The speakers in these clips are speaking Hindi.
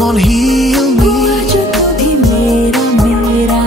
Come on, heal me. जो कभी मेरा मेरा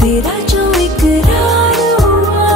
तेरा जो इकरार हुआ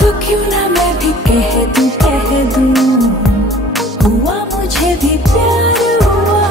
तो क्यों ना मैं भी कह दूँ कह दूँ हुआ मुझे भी प्यार हुआ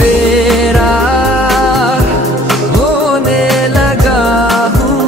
तेरा होने लगा हूँ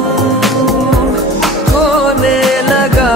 होने लगा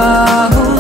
हूँ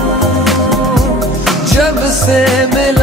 जब से मिला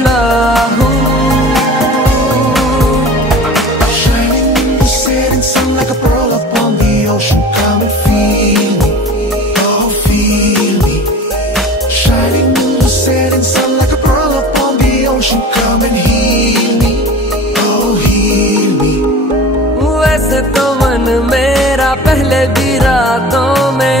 पहले भी रातों में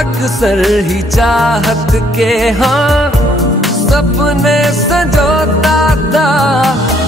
अक्सर ही चाहत के हाँ सपने सजोता था।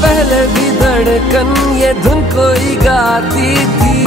पहले भी धड़कन ये धुन कोई गाती थी,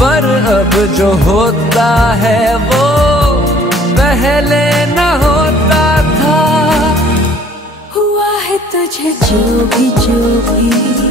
पर अब जो होता है वो पहले न होता था। हुआ है तुझे जो भी जो भी।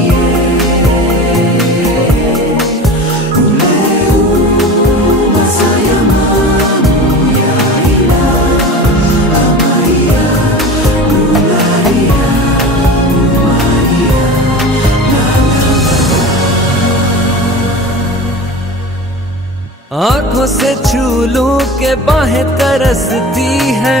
आँखों से छू लूँ के बाहें तरसती है।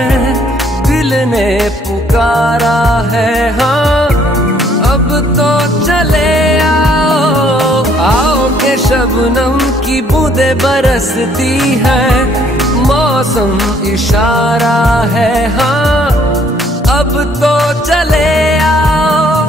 दिल ने पुकारा है हाँ। अब तो चले आओ। आओ के शबनम की बूंदे बरसती है। मौसम इशारा है हाँ। अब तो चले आओ।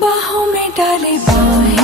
बाहों में डाले बाहें।